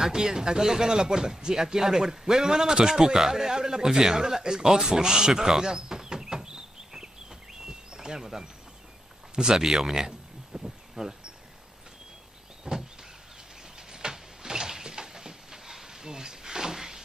Aquí, Está aquí. tocando la puerta. Sí, aquí en la Abre. puerta. Güey, me van a matar. Ktoś puka. Abre, abre la puerta, Wiem. abre la- es- Otwórz, szybko. Ya me mataron. Zabiją mnie.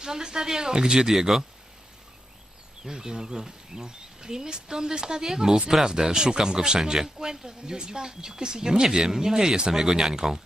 ¿Dónde está Diego? Gdzie Diego? Dime dónde está Diego. Mów prawdę, szukam go wszędzie. no lo encuentro. ¿Dónde está? Yo qué sé, yo no Nie sé wiem, nie jestem jego niańką.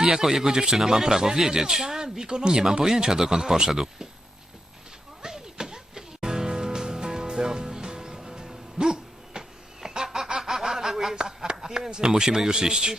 Jako jego ¿cómo dziewczyna mam prawo wiedzieć. Nie mam pojęcia dokąd poszedł. Musimy już iść.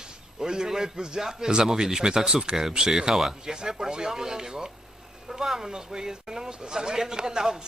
Zamówiliśmy taksówkę, przyjechała.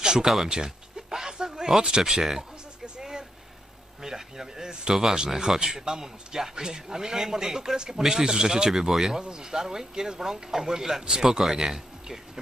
Szukałem cię. Odczep się. Cosas que hacer. Mira, mira, mira. Es... To ważne, chodź. No me importa. ¿Tú crees que por Myślisz, delante że się ciebie boję? Spokojnie.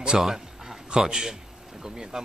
Co? Chodź.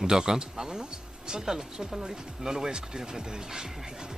Dokąd? Vámonos. Suéltalo, suéltalo ahorita. No lo voy a discutir enfrente de ellos.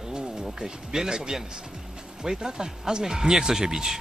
Uh, ok. ¿Vienes o vienes? Güey, trata, hazme. Nie chcę się bić.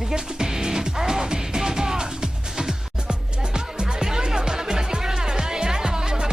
Miguel, ¿qué